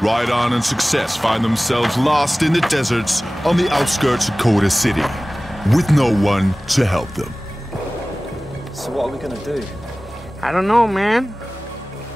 Rydon and Success find themselves lost in the deserts on the outskirts of Coda City, with no one to help them. So what are we gonna do? I don't know, man.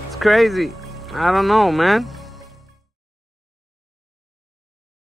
It's crazy. I don't know, man.